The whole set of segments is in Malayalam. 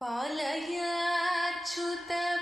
पालयाच्युत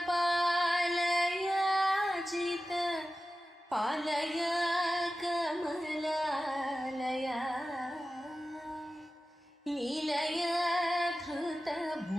पालयाजित पालय कमलालया लीलया धृतभूधराम्बु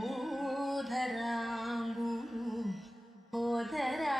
होदरा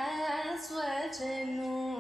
स्वजनोदरा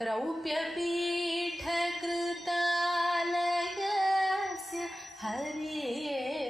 रौप्यपीठकृतालयस्य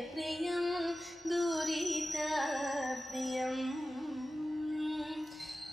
പ്രിയം ദുരിതപ്രിയം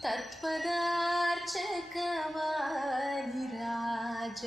തത്പദാർച്ചകവാരിരാജ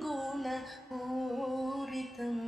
ഗുണ ഊരിതം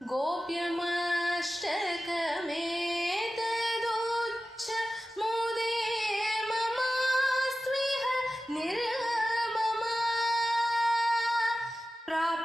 ഗോപ്യം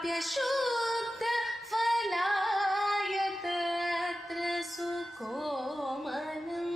प्राप्य शुद्ध फलाय तत्र सुकोमलं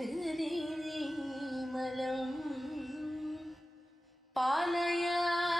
हृदिमलम् पालयाच्युत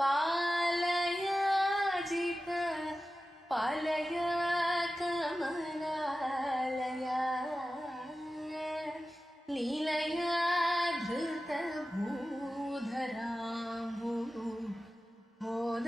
पालयाजित पालय कमलालया लीलया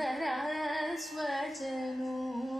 ذرى أسواجا نور